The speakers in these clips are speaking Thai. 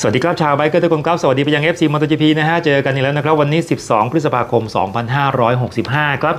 สวัสดีครับชาวไบเกอร์ทุกคนครับ สวัสดีไปยัง FC MotoGP นะฮะ เจอกันอีกแล้วนะครับ วันนี้ 12 พฤษภาคม 2565 ครับ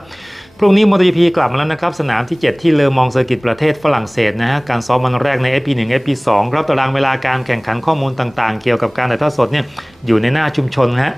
พรุ่งนี้ MotoGP กลับมาแล้วนะครับ สนามที่ 7 ที่เลอมองเซอร์กิตประเทศฝรั่งเศสนะฮะ การซ้อมวันแรกใน FP1 FP2 ครับตารางเวลาการแข่งขันข้อมูลต่างๆ เกี่ยวกับการถ่ายทอดสดเนี่ยอยู่ในหน้าชุมชนฮะ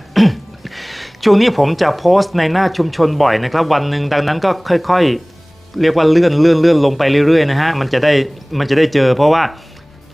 ช่วงนี้ผมจะโพสต์ในหน้าชุมชนบ่อยนะครับวันหนึ่งดังนั้นก็ค่อย ๆ เรียกว่าเลื่อนเลื่อนเลื่อนลงไปเรื่อยๆนะฮะมันจะได้มันจะได้เจอเพราะว่า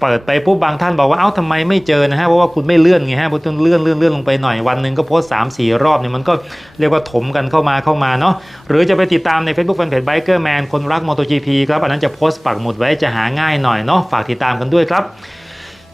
เปิดไปปุ๊บบางท่านบอกว่าเอ้าทำไมไม่เจอนะฮะเพราะว่าคุณไม่เลื่อนไงฮะคุณต้องเลื่อนเลื่อนเลื่อนลงไปหน่อยวันหนึ่งก็โพสสามสี่รอบเนี่ยมันก็เรียกว่าถมกันเข้ามาเข้ามาเนาะหรือจะไปติดตามใน Facebook Fanpage Biker Man คนรักมอเตอร์จีพีครับอันนั้นจะโพสต์ปักหมุดไว้จะหาง่ายหน่อยเนาะฝากติดตามกันด้วยครับ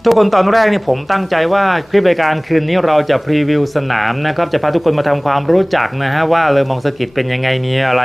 ทุกคนตอนแรกนี่ผมตั้งใจว่าคลิปรายการคืนนี้เราจะพรีวิวสนามนะครับจะพาทุกคนมาทำความรู้จักนะฮะว่าเลอมองสกิตเป็นยังไงมีอะไร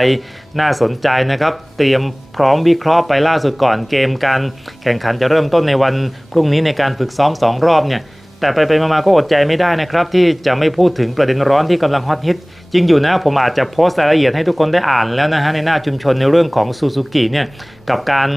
น่าสนใจนะครับ เตรียมพร้อมวิเคราะห์ไปล่าสุดก่อนเกมการแข่งขันจะเริ่มต้นในวันพรุ่งนี้ในการฝึกซ้อม 2 รอบเนี่ยแต่ไปไปมาก็อดใจไม่ได้นะครับที่จะไม่พูดถึงประเด็นร้อนที่กำลังฮอตฮิตจริงอยู่นะผมอาจจะโพสต์รายละเอียดให้ทุกคนได้อ่านแล้วนะฮะในหน้าชุมชนในเรื่องของซูซูกิเนี่ยกับการ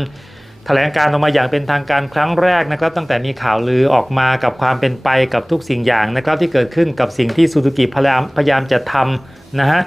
ถลงการออกมาอย่างเป็นทางการครั้งแรกนะครับ ตั้งแต่มีข่าวลือออกมากับความเป็นไปกับทุกสิ่งอย่างนะครับ ที่เกิดขึ้นกับสิ่งที่ซูซูกิพยายามพยายามจะทำนะฮะ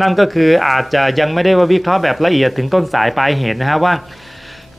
นั่นก็คืออาจจะยังไม่ได้ว่าวิเคราะห์แบบละเอียดถึงต้นสายปลายเหตุนะฮะว่า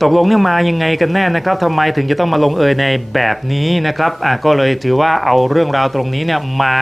ตกลงเนี่ยมายังไงกันแน่นะครับทำไมถึงจะต้องมาลงเอยในแบบนี้นะครับอะก็เลยถือว่าเอาเรื่องราวตรงนี้เนี่ยมา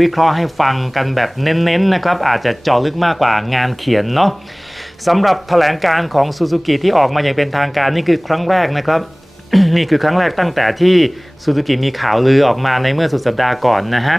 วิเคราะห์ให้ฟังกันแบบเน้นๆนะครับ อาจจะเจาะลึกมากกว่างานเขียนเนาะ สำหรับแถลงการของซูซูกิที่ออกมาอย่างเป็นทางการนี่คือครั้งแรกนะครับ นี่คือครั้งแรกตั้งแต่ที่ซูซูกิมีข่าวลือออกมาในเมื่อสุดสัปดาห์ก่อนนะฮะ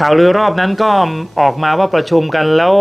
ข่าวลือรอบนั้นก็ออกมาว่าประชุมกันแล้ว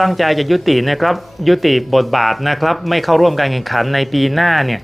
ตั้งใจจะยุตินะครับยุติบทบาทนะครับ ไม่เข้าร่วมการแข่งขันในปีหน้าเนี่ย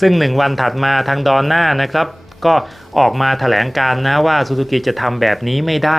ซึ่ง 1 วันถัดมาทางดอนหน้านะครับ ก็ออกมาแถลงการนะว่าซูซูกิจะทำแบบนี้ไม่ได้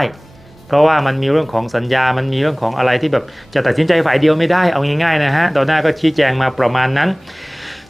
เพราะว่ามันมีเรื่องของสัญญา มันมีเรื่องของอะไรที่แบบจะตัดสินใจฝ่ายเดียวไม่ได้ เอาง่ายๆนะฮะดอนน่าก็ชี้แจงมาประมาณนั้น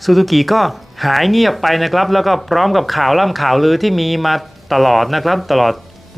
ซูซูกิก็หายเงียบไปนะครับ แล้วก็พร้อมกับข่าวล่ำข่าวลือที่มีมาตลอดนะครับ ตลอด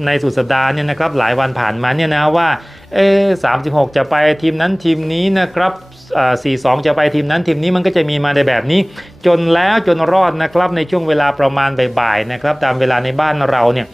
ในสุดสัปดาห์เนี่ยนะครับ หลายวันผ่านมาเนี่ยนะว่า เออ36จะไปทีมนั้นทีมนี้นะครับอ่า42จะไปทีมนั้นทีมนี้มันก็จะมีมาในแบบนี้ จนแล้วจนรอดนะครับในช่วงเวลาประมาณบ่ายๆนะครับ ตามเวลาในบ้านเราเนี่ย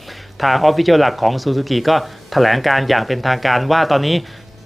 ทางออฟฟิเชียลหลักของซูซูกิก็แถลงการอย่างเป็นทางการว่าตอนนี้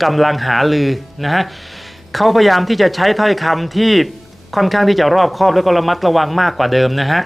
กำลังหาลือนะฮะเขาพยายามที่จะใช้ถ้อยคำที่ค่อนข้างที่จะรอบคอบแล้วก็ระมัดระวังมากกว่าเดิมนะฮะ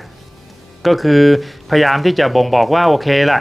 ก็คือพยายามที่จะบ่งบอกว่าโอเคละ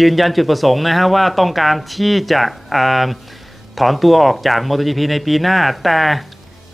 ยืนยันจุดประสงค์นะฮะว่าต้องการที่จะอถอนตัวออกจาก MotoGP ในปีหน้า แต่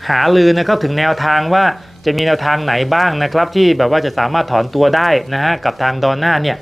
หาลือนะครับถึงแนวทางว่าจะมีแนวทางไหนบ้างนะครับ ที่แบบว่าจะสามารถถอนตัวได้นะฮะกับทางดอนน่าเนี่ย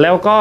แล้วก็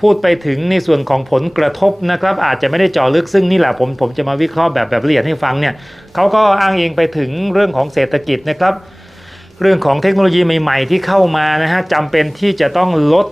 พูดไปถึงในส่วนของผลกระทบนะครับอาจจะไม่ได้เจาะลึกซึ่งนี่แหละผมผมจะมาวิเคราะห์แบบแบบละเอียดให้ฟังเนี่ยเขาก็อ้างอิงไปถึงเรื่องของเศรษฐกิจนะครับ เรื่องของเทคโนโลยีใหม่ ๆ ที่เข้ามานะฮะจำเป็นที่จะต้องลด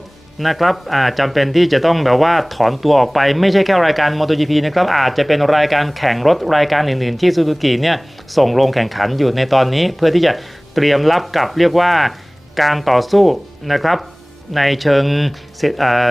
นะครับอ่าจำเป็นที่จะต้องแบบว่าถอนตัวออกไปไม่ใช่แค่รายการ MotoGP นะครับอาจจะเป็นรายการแข่งรถรายการอื่น ๆ ที่ซูซูกิเนี่ยส่งลงแข่งขันอยู่ในตอนนี้ เพื่อที่จะเตรียมรับกับเรียกว่าการต่อสู้นะครับ ในเชิง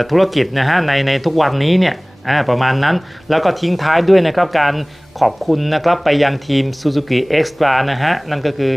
ธุรกิจนะฮะในในทุกวันนี้เนี่ยประมาณนั้น แล้วก็ทิ้งท้ายด้วยนะครับการขอบคุณนะครับไปยังทีม Suzuki Extra นะฮะนั่นก็คือ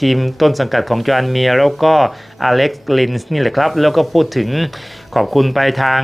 ทีมต้นสังกัดของจอห์นเมียแล้วก็อเล็กซ์ลินส์นี่แหละครับ แล้วก็พูดถึงขอบคุณไปทาง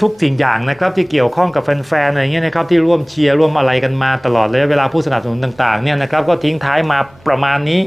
ทุกสิ่งอย่างนะครับที่เกี่ยวข้องกับแฟนๆอะไรเงี้ยนะครับที่ร่วมเชียร์ร่วมอะไรกันมาตลอดเลยเวลาผู้สนับสนุนต่างๆเนี่ยนะครับก็ทิ้งท้ายมาประมาณนี้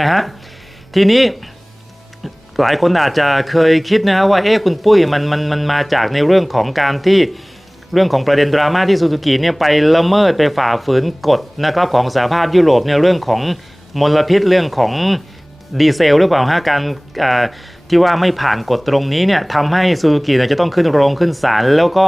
นะฮะทีนี้ หลายคนอาจจะเคยคิดนะฮะว่าเอ๊ะคุณปุ้ยมันมันมันมาจากในเรื่องของการที่เรื่องของประเด็นดราม่าที่ซูซูกิเนี่ยไปละเมิดไปฝ่าฝืนกฎนะครับของสหภาพยุโรปในเรื่องของมลพิษเรื่องของดีเซลหรือเปล่าฮะการที่ว่าไม่ผ่านกฎตรงนี้เนี่ยทำให้ซูซูกิเนี่ยจะต้องขึ้นโรงขึ้นศาลแล้วก็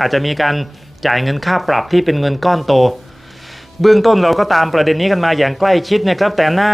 อาจจะมีการจ่ายเงินค่าปรับที่เป็นเงินก้อนโต เบื้องต้นเราก็ตามประเด็นนี้กันมาอย่างใกล้ชิดนะครับแต่หน้า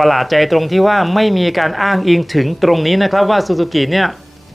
ประหลาดใจตรงที่ว่าไม่มีการอ้างอิงถึงตรงนี้นะครับว่าซูซูกิเนี่ย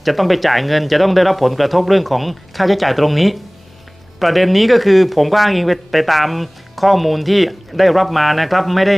จะต้องไปจ่ายเงิน จะต้องได้รับผลกระทบเรื่องของค่าใช้จ่ายตรงนี้ ประเด็นนี้ก็คือผมก็อ้างอิงไปไปตามข้อมูลที่ได้รับมานะครับไม่ได้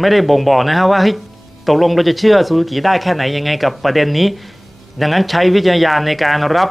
ไม่ได้บ่งบอกนะฮะว่าตกลงเราจะเชื่อซูซูกิได้แค่ไหนยังไงกับประเด็นนี้ ดังนั้นใช้วิจารณญาณในการรับ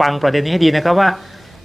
ฟังประเด็นนี้ให้ดีนะครับว่า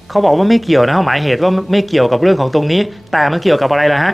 เขาบอกว่าไม่เกี่ยวนะหมายเหตุว่าไม่เกี่ยวกับเรื่องของตรงนี้ แต่มันเกี่ยวกับอะไรล่ะฮะ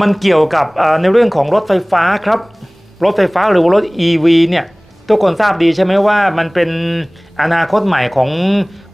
มันเกี่ยวกับในเรื่องของรถไฟฟ้าครับ รถไฟฟ้าหรือว่ารถ EV เนี่ยทุกคนทราบดีใช่ไหมว่ามันเป็นอนาคตใหม่ของ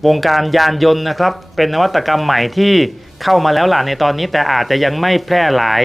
วงการยานยนต์นะครับ เป็นนวัตกรรมใหม่ที่เข้ามาแล้วล่ะในตอนนี้ แต่อาจจะยังไม่แพร่หลาย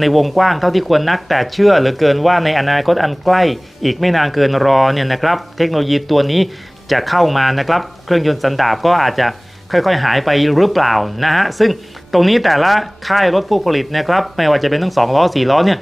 ในวงกว้างเท่าที่ควรนักแต่เชื่อเหลือเกินว่าในอนาคตอันใกล้ อีกไม่นานเกินรอเนี่ยนะครับ เทคโนโลยีตัวนี้จะเข้ามานะครับ เครื่องยนต์สันดาปก็อาจจะ ค่อยๆ หายไปหรือเปล่านะฮะซึ่งตรงนี้แต่ละค่ายรถผู้ผลิตนะครับไม่ว่าจะเป็นทั้ง2ล้อ4ล้อเนี่ย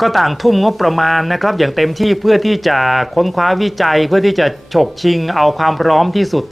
ก็ต่างทุ่มงบประมาณนะครับอย่างเต็มที่เพื่อที่จะค้นคว้าวิจัย เพื่อที่จะฉกชิงเอาความพร้อมที่สุด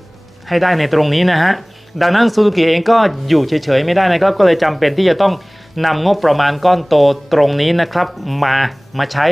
ให้ได้ในตรงนี้นะฮะดังนั้นซูซูกิเองก็อยู่เฉยๆไม่ได้นะครับก็เลยจำเป็นที่จะต้องนำงบประมาณก้อนโตตรงนี้นะครับมามาใช้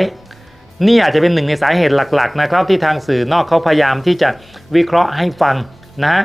นี่อาจจะเป็นหนึ่งในสาเหตุหลักๆนะครับที่ทางสื่อนอกเขาพยายามที่จะวิเคราะห์ให้ฟังนะฮะ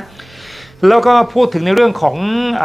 แล้วก็พูดถึงในเรื่องของอ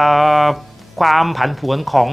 ความผันผวนของ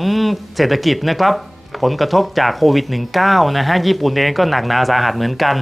เศรษฐกิจนะครับ ผลกระทบจากโควิด -19 นะฮะญี่ปุ่นเองก็หนักหนาสาหัสเหมือนกัน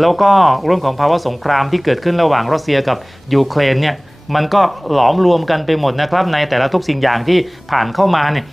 แล้วก็เรื่องของภาวะสงครามที่เกิดขึ้นระหว่างรัสเซียกับยูเครนเนี่ยมันก็หลอมรวมกันไปหมดนะครับในแต่ละทุกสิ่งอย่างที่ผ่านเข้ามาเนี่ย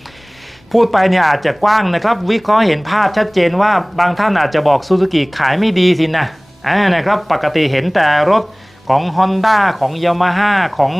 พูดไปเนี่ยอาจจะกว้างนะครับ วิเคราะห์เห็นภาพชัดเจนว่าบางท่านอาจจะบอกซูซูกิขายไม่ดีสินะอ่านะครับปกติเห็นแต่รถ ของ Honda ของ Yamaha ของ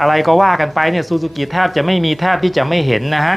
อะไรก็ว่ากันไปเนี่ยซูซูกิแทบจะไม่มีแทบที่จะไม่เห็นนะฮะ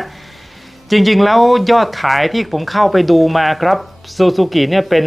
จริงๆแล้วยอดขายที่ผมเข้าไปดูมาครับซูซูกิเนี่ยเป็น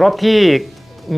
รถที่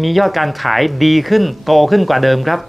มียอดการขายดีขึ้นโตขึ้นกว่าเดิมครับ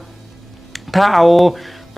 ถ้าเอา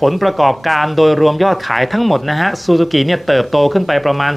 ผลประกอบการโดยรวมยอดขายทั้งหมดนะฮะซูซูกิเนี่ยเติบโตขึ้นไปประมาณ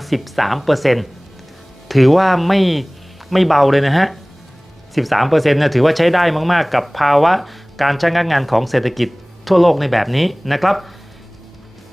13%ถือว่าไม่ไม่เบาเลยนะฮะ 13%เนี่ยถือว่าใช้ได้มาก ๆ กับภาวะ การใช้งานงานของเศรษฐกิจทั่วโลกในแบบนี้นะครับ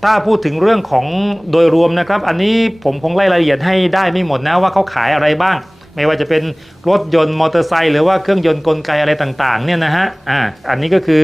ถ้าพูดถึงเรื่องของโดยรวมนะครับ อันนี้ผมคงไล่รายละเอียดให้ได้ไม่หมดนะว่าเขาขายอะไรบ้าง ไม่ว่าจะเป็นรถยนต์มอเตอร์ไซค์หรือว่าเครื่องยนต์กลไกอะไรต่างๆเนี่ยนะฮะอ่าอันนี้ก็คือ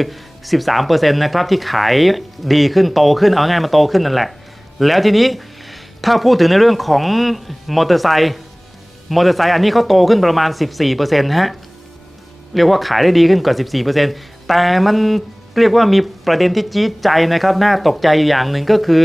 13%นะครับที่ขายดีขึ้นโตขึ้นเอาง่ายมาโตขึ้นนั่นแหละ แล้วทีนี้ถ้าพูดถึงในเรื่องของมอเตอร์ไซค์มอเตอร์ไซค์อันนี้เขาโตขึ้นประมาณ 14%ฮะเรียกว่าขายได้ดีขึ้นกว่า 14% แต่มันเรียกว่ามีประเด็นที่จี๊ดใจนะครับ น่าตกใจอย่างหนึ่งก็คือ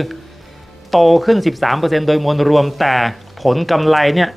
โตขึ้น 13%โดยมวลรวมแต่ผลกำไรเนี่ย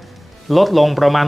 ลดลงประมาณ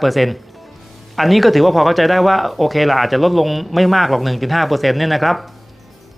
1.5%อันนี้ก็ถือว่าพอเข้าใจได้ว่าโอเคละอาจจะลดลงไม่มากหรอก 1.5%เนี่ยนะครับ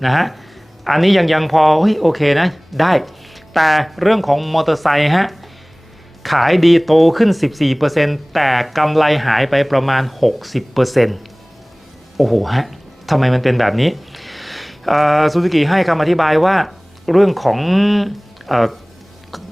นะฮะอันนี้ยังยังพอเฮ้ยโอเคนะได้ แต่เรื่องของมอเตอร์ไซค์ฮะขายดีโตขึ้น 14%แต่กำไรหายไปประมาณ 60% อ้โหฮะทำไมมันเป็นแบบนี้ซูซูกิให้คำอธิบายว่าเรื่องของอ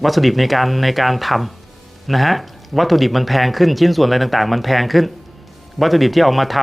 วัตถุดิบในการในการทำนะฮะวัตถุดิบมันแพงขึ้นชิ้นส่วนอะไรต่างๆ มันแพงขึ้น วัตถุดิบที่เอามาท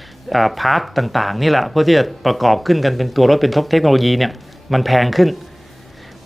ำพาร์ทต่างๆ นี่แหละเพื่อที่จะประกอบขึ้นกันเป็นตัวรถเป็นทบเทคโนโลยีเนี่ยมันแพงขึ้น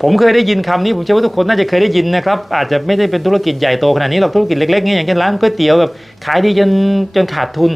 ผมเคยได้ยินคำนี้ผมเชื่อว่าทุกคนน่าจะเคยได้ยินนะครับอาจจะไม่ได้เป็นธุรกิจใหญ่โตขนาดนี้หรอกธุรกิจเล็กๆเนี่ยอย่างเช่นร้านก๋วยเตี๋ยวแบบขายดีจนจนขาดทุน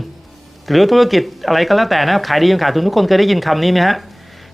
หรือธุรกิจอะไรก็แล้วแต่นะขายดีจนขาดทุนทุกคนเคยได้ยินคำนี้ไหมฮะ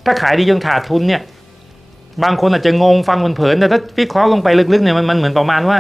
ถ้าขายดีจนขาดทุนเนี่ยบางคนอาจจะงงฟังเผินๆแต่ถ้าวิเคราะห์ลงไปลึกๆเนี่ยมันมันเหมือนประมาณว่า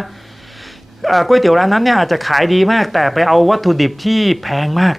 ก๋วยเตี๋ยวร้านนั้นเนี่ยอาจจะขายดีมาก แต่ไปเอาวัตถุดิบที่แพงมาก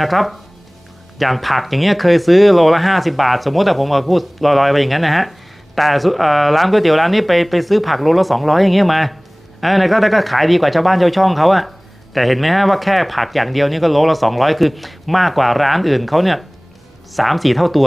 นะครับ อย่างผักอย่างเงี้ยเคยซื้อโลละ 50 บาท สมมติแต่ผมเอาพูดลอยๆไปอย่างนั้นนะฮะแต่ร้านก๋วยเตี๋ยวร้านนี้ไปไปซื้อผักโลละ 200 อย่างเงี้ยมาอ่าก็แต่ก็ขายดีกว่าชาวบ้านชาวช่องเขาอะ แต่เห็นไหมฮะว่าแค่ผักอย่างเดียวนี่ก็โลละ200 คือมากกว่าร้านอื่นเขาเนี่ยสามสี่เท่าตัว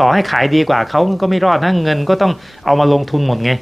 ต่อให้ขายดีกว่าเขาก็ไม่รอดนะเงินก็ต้องเอามาลงทุนหมดไง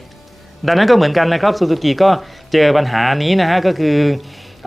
ดังนั้นก็เหมือนกันนะครับซูซูกิก็เจอปัญหานี้นะฮะก็คือ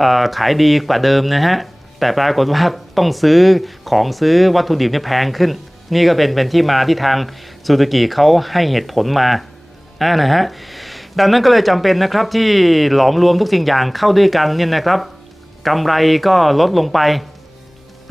อขายดีกว่าเดิมนะฮะแต่ปรากฏว่าต้องซื้อของซื้อวัตถุดิบเนี่ยแพงขึ้น นี่ก็เป็นเป็นที่มาที่ทางซูซูกิเขาให้เหตุผลมาอ่านะฮะ ดังนั้นก็เลยจำเป็นนะครับที่หลอมรวมทุกสิ่งอย่างเข้าด้วยกันเนี่ยนะครับกำไรก็ลดลงไป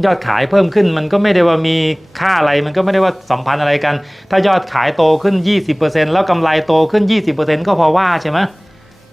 ยอดขายเพิ่มขึ้น มันก็ไม่ได้ว่ามีค่าอะไรมันก็ไม่ได้ว่าสัมพันธ์อะไรกัน ถ้ายอดขายโตขึ้น 20%แล้วกำไรโตขึ้น 20%ก็พอว่าใช่ไหม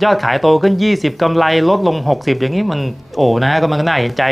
ยอดขายโตขึ้น 20กำไรลดลง 60 อย่างนี้มันโอ้นะฮะก็มันก็น่าเห็นใจ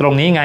ตรงนี้ไง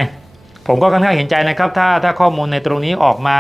ผมก็ค่อนข้างเห็นใจนะครับ ถ้าถ้าข้อมูลในตรงนี้ออกมา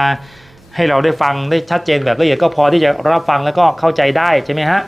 ให้เราได้ฟังได้ชัดเจนแบบละเอียดก็พอที่จะรับฟังแล้วก็เข้าใจได้ใช่ไหมฮะ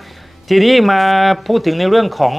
ทีนี้มาพูดถึงในเรื่องของ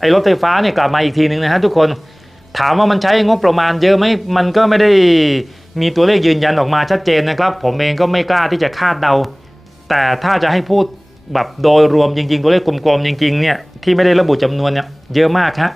ไอ้รถไฟฟ้าเนี่ยกลับมาอีกทีหนึ่งนะฮะทุกคนถามว่ามันใช้งบประมาณเยอะไหมมันก็ไม่ได้มีตัวเลขยืนยันออกมาชัดเจนนะครับ ผมเองก็ไม่กล้าที่จะคาดเดา แต่ถ้าจะให้พูดแบบโดยรวมจริง ๆ ตัวเลขกลมๆจริงๆเนี่ยที่ไม่ได้ระบุจำนวนเนี่ยเยอะมากฮะ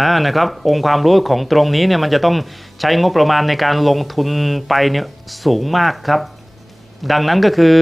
อ่านะครับองค์ความรู้ของตรงนี้เนี่ยมันจะต้องใช้งบประมาณในการลงทุนไปเนี่ยสูงมากครับ ดังนั้นก็คือ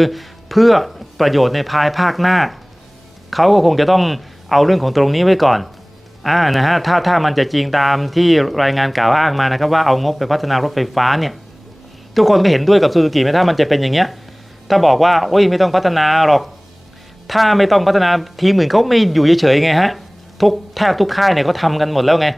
เพื่อประโยชน์ในภายภาคหน้า เขาก็คงจะต้องเอาเรื่องของตรงนี้ไว้ก่อนอ่านะฮะถ้าถ้ามันจะจริงตามที่รายงานกล่าวอ้างมานะครับว่าเอางบไปพัฒนารถไฟฟ้าเนี่ยทุกคนก็เห็นด้วยกับซูซูกิไหมถ้ามันจะเป็นอย่างเงี้ยถ้าบอกว่าโอ้ยไม่ต้องพัฒนาหรอก ถ้าไม่ต้องพัฒนาทีมอื่นเขาไม่อยู่เฉยๆไงฮะทุกแทบทุกค่ายเนี่ยเขาทำกันหมดแล้วไง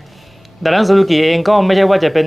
ดังนั้นซูซูกิเองก็ไม่ใช่ว่าจะเป็น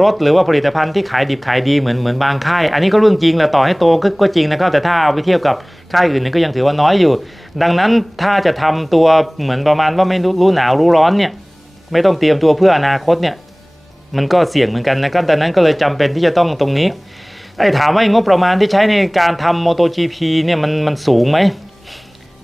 รถหรือว่าผลิตภัณฑ์ที่ขายดิบขายดีเหมือนเหมือนบางค่าย อันนี้ก็เรื่องจริงแหละต่อให้โตก็จริงนะครับแต่ถ้าเอาไปเทียบกับค่ายอื่นนี่ก็ยังถือว่าน้อยอยู่ ดังนั้นถ้าจะทำตัวเหมือนประมาณว่าไม่รู้รู้หนาวรู้ร้อนเนี่ยไม่ต้องเตรียมตัวเพื่ออนาคตเนี่ยมันก็เสี่ยงเหมือนกันนะครับดังนั้นก็เลยจำเป็นที่จะต้องตรงนี้ไอ้ถามว่างบประมาณที่ใช้ในการทำ MotoGP เนี่ยมันมันสูงไหม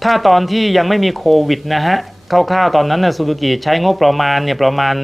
ถ้าตอนที่ยังไม่มีโควิดนะฮะคร่าวๆตอนนั้นนะซูซูกิใช้งบประมาณเนี่ยประมาณ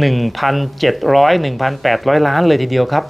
1,700 1,800 ล้านเลยทีเดียวครับ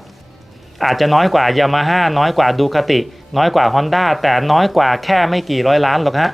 อาจจะน้อยกว่ายามาฮ่าน้อยกว่าดูคาติ น้อยกว่า Honda แต่น้อยกว่าแค่ไม่กี่ร้อยล้านหรอกฮะ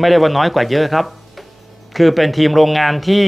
ไม่ได้ว่าน้อยกว่าเยอะครับ คือเป็นทีมโรงงานที่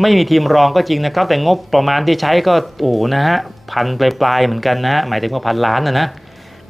ไม่มีทีมรองก็จริงนะครับ แต่งบประมาณที่ใช้ก็โอ้นะฮะพันปลายๆเหมือนกันนะฮะหมายถึงว่าพันล้านนะนะ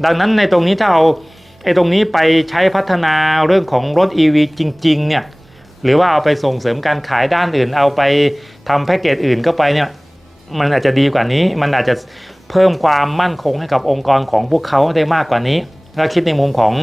ดังนั้นในตรงนี้ถ้าเอาไอ้ตรงนี้ไปใช้พัฒนาเรื่องของรถ EV จริง ๆ เนี่ย หรือว่าเอาไปส่งเสริมการขายด้านอื่น เอาไปทำแพ็กเกจอื่นก็ไปเนี่ยมันอาจจะดีกว่านี้ มันอาจจะเพิ่มความมั่นคงให้กับองค์กรของพวกเขาได้มากกว่านี้ถ้าคิดในมุมของ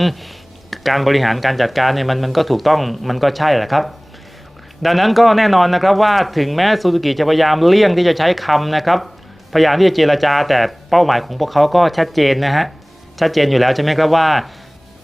การบริหารการจัดการเนี่ยมันมันก็ถูกต้องมันก็ใช่แหละครับ ดังนั้นก็แน่นอนนะครับว่าถึงแม้ซูซูกิจะพยายามเลี่ยงที่จะใช้คำนะครับพยายามที่จะเจรจาแต่เป้าหมายของพวกเขาก็ชัดเจนนะฮะชัดเจนอยู่แล้วใช่ไหมครับว่า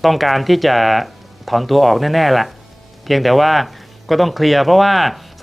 ต้องการที่จะถอนตัวออกแน่ๆแหละเพียงแต่ว่า ก็ต้องเคลียร์เพราะว่า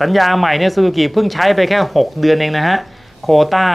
สัญญาใหม่เนี่ยซูซูกิเพิ่งใช้ไปแค่ 6 เดือนเองนะฮะโคต้า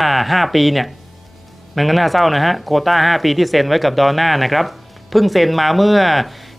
5 ปีเนี่ยมันก็น่าเศร้านะฮะโคต้า 5 ปีที่เซ็นไว้กับดอน่านะครับเพิ่งเซ็นมาเมื่อ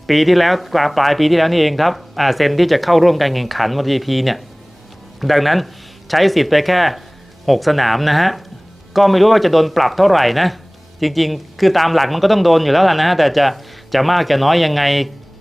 ปีที่แล้วกลางปลายปีที่แล้วนี่เองครับอ่าเซ็นที่จะเข้าร่วมการแข่งขัน MotoGP เนี่ยดังนั้นใช้สิทธิ์ไปแค่ 6 สนามนะฮะก็ไม่รู้ว่าจะโดนปรับเท่าไหร่นะจริงๆ คือตามหลักมันก็ต้องโดนอยู่แล้วล่ะนะแต่จะจะมากจะน้อยยังไง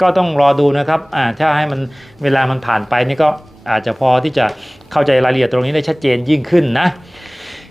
ก็ต้องรอดูนะครับอ่าถ้าให้มันเวลามันผ่านไปนี่ก็อาจจะพอที่จะเข้าใจรายละเอียดตรงนี้ได้ชัดเจนยิ่งขึ้นนะ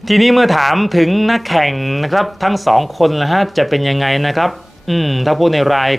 ทีนี้เมื่อถามถึงนักแข่งนะครับทั้งสองคนนะฮะจะเป็นยังไงนะครับอืมถ้าพูดในราย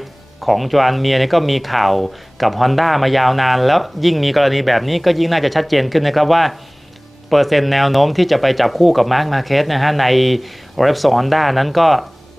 ของจวานเมียเนี่ยก็มีข่าวกับ Honda มายาวนาน แล้วยิ่งมีกรณีแบบนี้ก็ยิ่งน่าจะชัดเจนขึ้นนะครับว่า เปอร์เซ็นต์แนวโน้มที่จะไปจับคู่กับมาร์คมาเคสนะฮะใน r e p s o n d a นั้นก็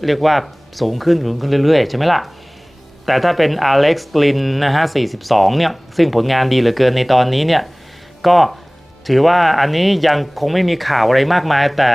เรียกว่าสูงขึ้นสูงขึ้นเรื่อยๆ ใช่ไหมล่ะ แต่ถ้าเป็น Alex g l i n นนะฮะ 42 เนี่ย ซึ่งผลงานดีเหลือเกินในตอนนี้เนี่ย ก็ถือว่าอันนี้ยังคงไม่มีข่าวอะไรมากมาย แต่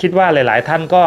คิดว่าหลาย ๆ ท่านก็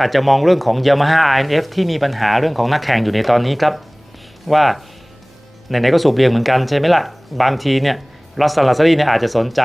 อาจจะมองเรื่องของ Yamaha INF ที่มีปัญหาเรื่องของนักแข่งอยู่ในตอนนี้ครับ ว่าไหน ๆ ก็สูบเรียงเหมือนกันใช่ไหมล่ะ บางทีเนี่ยรัสซาลาซารีเนี่ยอาจจะสนใจ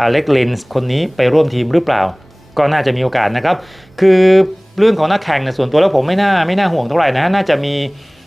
อเล็กลินส์คนนี้ไปร่วมทีมหรือเปล่า ก็น่าจะมีโอกาสนะครับ คือเรื่องของนักแข่งในยส่วนตัวแล้วผมไม่น่าไม่น่าห่วงเท่าไหร่นะ น่าจะมี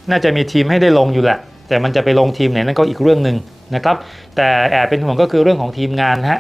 น่าจะมีทีมให้ได้ลงอยู่แหละ แต่มันจะไปลงทีมไหนนั่นก็อีกเรื่องหนึ่งนะครับ แต่แอบเป็นห่วงก็คือเรื่องของทีมงานฮะ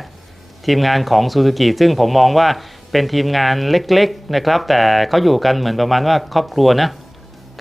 ทีมงานของซูซูกิซึ่งผมมองว่าเป็นทีมงานเล็กๆนะครับ แต่เขาอยู่กันเหมือนประมาณว่าครอบครัวนะ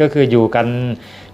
ก็คืออยู่กัน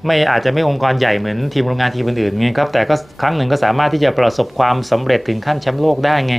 ไม่อาจจะไม่องค์กรใหญ่เหมือนทีมโรงงานทีมอื่นๆไงครับแต่ก็ครั้งหนึ่งก็สามารถที่จะประสบความสำเร็จถึงขั้นแชมป์โลกได้ไง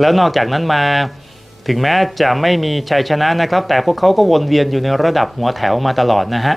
แล้วนอกจากนั้นมาถึงแม้จะไม่มีชัยชนะนะครับ แต่พวกเขาก็วนเวียนอยู่ในระดับหัวแถวมาตลอดนะฮะ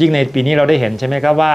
ยิ่งในปีนี้เราได้เห็นใช่ไหมครับว่า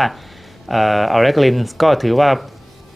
เอ่อเล็กลินก็ถือว่า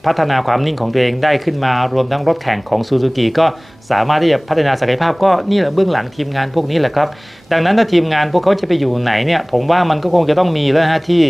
พัฒนาความนิ่งของตัวเองได้ขึ้นมารวมทั้งรถแข่งของซูซูกิก็สามารถที่จะพัฒนาศักยภาพก็นี่แหละเบื้องหลังทีมงานพวกนี้แหละครับ ดังนั้นถ้าทีมงานพวกเขาจะไปอยู่ไหนเนี่ยผมว่ามันก็คงจะต้องมีแล้วฮะที่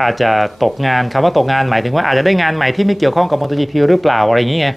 อาจจะตกงานคำว่าตกงานหมายถึงว่าอาจจะได้งานใหม่ที่ไม่เกี่ยวข้องกับ MotoGP หรือเปล่าอะไรอย่างเงี้ย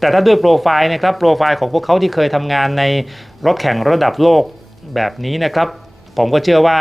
แต่ถ้าด้วยโปรไฟล์นะครับโปรไฟล์ของพวกเขาที่เคยทำงานในรถแข่งระดับโลกแบบนี้นะครับ ผมก็เชื่อว่า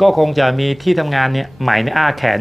ก็คงจะมีที่ทำงานเนี่ยใหม่ในอ้าแขน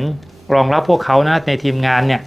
รองรับพวกเขานะในทีมงานเนี่ย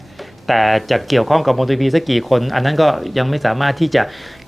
แต่จะเกี่ยวข้องกับ MotoGP สักกี่คน อันนั้นก็ยังไม่สามารถที่จะ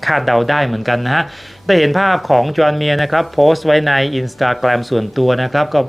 คาดเดาได้เหมือนกันนะฮะได้เห็นภาพของจอห์นเมียนะครับโพสต์ไว้ใน Instagram ส่วนตัวนะครับ ก็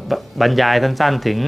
บรรยายสั้นๆถึง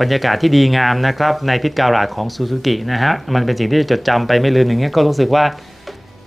บรรยากาศที่ดีงามนะครับ ในพิษการาดของซูซูกินะฮะมันเป็นสิ่งที่จะจดจำไปไม่ลืมอย่างเงี้ยก็รู้สึกว่า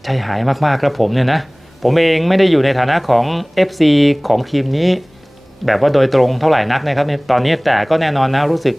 ใจหายมากๆครับผมเนี่ยนะผมเองไม่ได้อยู่ในฐานะของ FC ของทีมนี้ แบบว่าโดยตรงเท่าไหร่นักนะครับในตอนนี้แต่ก็แน่นอนนะรู้สึก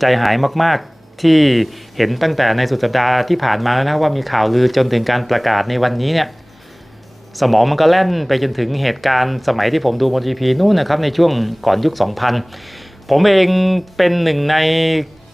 ใจหายมากๆที่เห็นตั้งแต่ในสุดสัปดาห์ที่ผ่านมาแล้วนะว่ามีข่าวลือจนถึงการประกาศในวันนี้เนี่ยสมองมันก็แล่นไปจนถึงเหตุการณ์สมัยที่ผมดู MotoGP นู่นนะครับในช่วงก่อนยุค 2000 ผมเองเป็นหนึ่งใน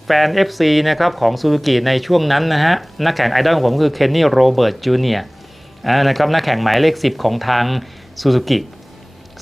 แฟน FC นะครับของซูซูกิในช่วงนั้นนะฮะนักแข่งไอดอลของผมคือเคนนี่โรเบิร์ตจูเนียร์นะครับนักแข่งหมายเลข 10 ของทางซูซูกิ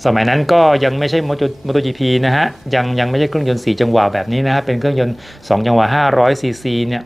สมัยนั้นก็ยังไม่ใช่ MotoGP นะฮะยังยังไม่ใช่เครื่องยนต์ 4 จังหวะแบบนี้นะฮะเป็นเครื่องยนต์ 2 จังหวะ 500 ซีซีเนี่ย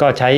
ก็ใช้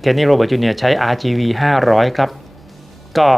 เคนนี่โรเบิร์ตจูเนียร์ใช้ RGV 500 ครับ ก็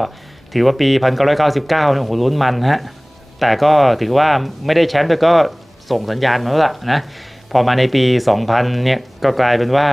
ถือว่าปี 1999เนี่ยโอ้โหลุ้นมันฮะแต่ก็ถือว่าไม่ได้แชมป์แต่ก็ส่งสัญญาณมาแล้วล่ะนะพอมาในปี 2000 เนี่ยก็กลายเป็นว่า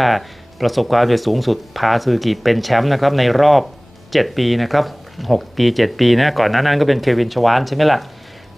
ประสบความสำเร็จสูงสุดพาซูซูกิเป็นแชมป์นะครับในรอบ 7 ปีนะครับ 6 ปี 7 ปีนะก่อนหน้านั้นก็เป็นเควินชวานใช่ไหมล่ะ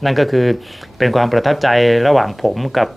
นั่นก็คือเป็นความประทับใจระหว่างผมกับ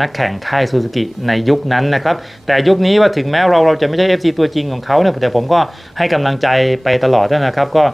นักแข่งค่ายซูซูกิในยุคนั้นนะครับ แต่ยุคนี้ว่าถึงแม้เราเราจะไม่ใช่ FC ตัวจริงของเขาเนี่ยแต่ผมก็ให้กำลังใจไปตลอดนะครับ ก็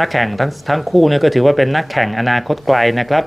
นักแข่งทั้งทั้งคู่เนี่ยก็ถือว่าเป็นนักแข่งอนาคตไกลนะครับ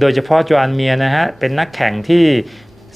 โดยเฉพาะจอห์นเมียนะฮะเป็นนักแข่งที่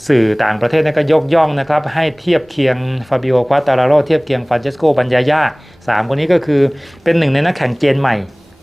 สื่อต่างประเทศก็ยกย่องนะครับ ให้เทียบเคียงฟาบิโอควาตาราโรเทียบเคียงฟรานเชสโกบัญญาญา สามคนนี้ก็คือเป็นหนึ่งในนักแข่งเจนใหม่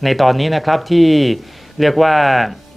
ในตอนนี้นะครับที่เรียกว่า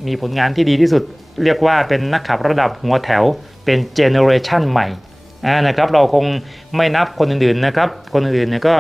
มีผลงานที่ดีที่สุด เรียกว่าเป็นนักขับระดับหัวแถวเป็นเจเนอเรชันใหม่นะครับเราคงไม่นับคนอื่นๆนะครับ คนอื่นๆเนี่ยก็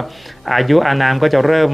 อายุอานามก็จะเริ่ม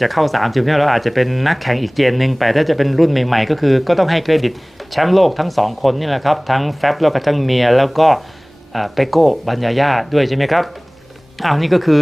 จะเข้า 30เนี่ยเราอาจจะเป็นนักแข่งอีกเจนหนึ่งแต่ถ้าจะเป็นรุ่นใหม่ๆ ก็คือก็ต้องให้เครดิตแชมป์โลกทั้ง 2 คนนี่แหละครับ ทั้งแฟบแล้วก็ทั้งเมียแล้วก็เปโก้บัญญาญาด้วยใช่ไหมครับอ้าวนี่ก็คือ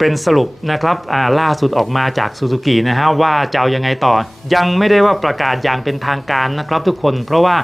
เป็นสรุปนะครับล่าสุดออกมาจากซูซูกินะฮะว่าจะเอายังไงต่อ ยังไม่ได้ว่าประกาศอย่างเป็นทางการนะครับทุกคน เพราะว่า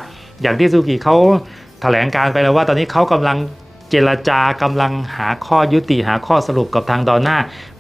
อย่างที่ซูซูกิเขาแถลงการไปแล้วว่าตอนนี้เขากำลังเจรจากำลังหาข้อยุติหาข้อสรุปกับทางดอน่า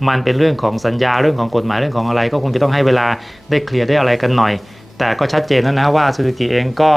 มันเป็นเรื่องของสัญญาเรื่องของกฎหมายเรื่องของอะไร ก็คงจะต้องให้เวลาได้เคลียร์ได้อะไรกันหน่อย แต่ก็ชัดเจนแล้วนะว่าซูซูกิเองก็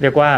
เรียกว่า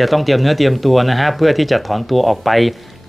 จะต้องเตรียมเนื้อเตรียมตัวนะฮะเพื่อที่จะถอนตัวออกไป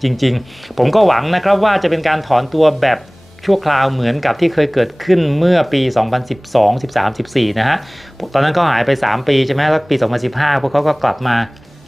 จริง ๆ ผมก็หวังนะครับว่าจะเป็นการถอนตัวแบบชั่วคราวเหมือนกับที่เคยเกิดขึ้นเมื่อปี 2012 13 14 นะฮะ ตอนนั้นก็หายไป 3 ปีใช่ไหมแล้วปี 2015 พวกเขาก็กลับมา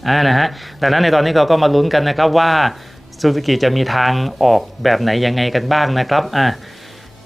อ่านะฮะ ดังนั้นในตอนนี้เราก็มาลุ้นกันนะครับว่าซูซูกิจะมีทางออกแบบไหนยังไงกันบ้างนะครับ อะ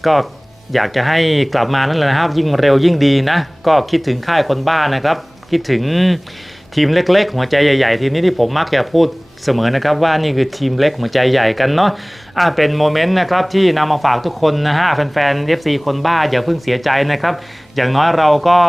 ก็อยากจะให้กลับมานั่นแหละนะครับ ยิ่งเร็วยิ่งดีนะ ก็คิดถึงค่ายคนบ้านนะครับ คิดถึงทีมเล็ก ๆ หัวใจใหญ่ ๆ ทีมนี้ที่ผมมักจะพูด เสมอนะครับว่านี่คือทีมเล็กหัวใจใหญ่กันเนาะอะเป็นโมเมนต์นะครับที่นำมาฝากทุกคนนะฮะแฟนๆ FC คนบ้าอย่าเพิ่งเสียใจนะครับ อย่างน้อยเราก็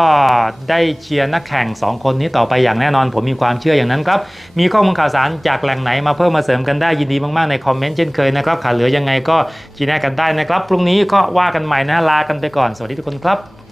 ได้เชียร์นักแข่ง 2 คนนี้ต่อไปอย่างแน่นอน ผมมีความเชื่ออย่างนั้นครับ มีข้อมูลข่าวสารจากแหล่งไหนมาเพิ่มมาเสริมกันได้ยินดีมากๆในคอมเมนต์เช่นเคยนะครับขาดเหลือยังไงก็ชี้แนะกันได้นะครับพรุ่งนี้ก็ว่ากันใหม่นะลากันไปก่อนสวัสดีทุกคนครับ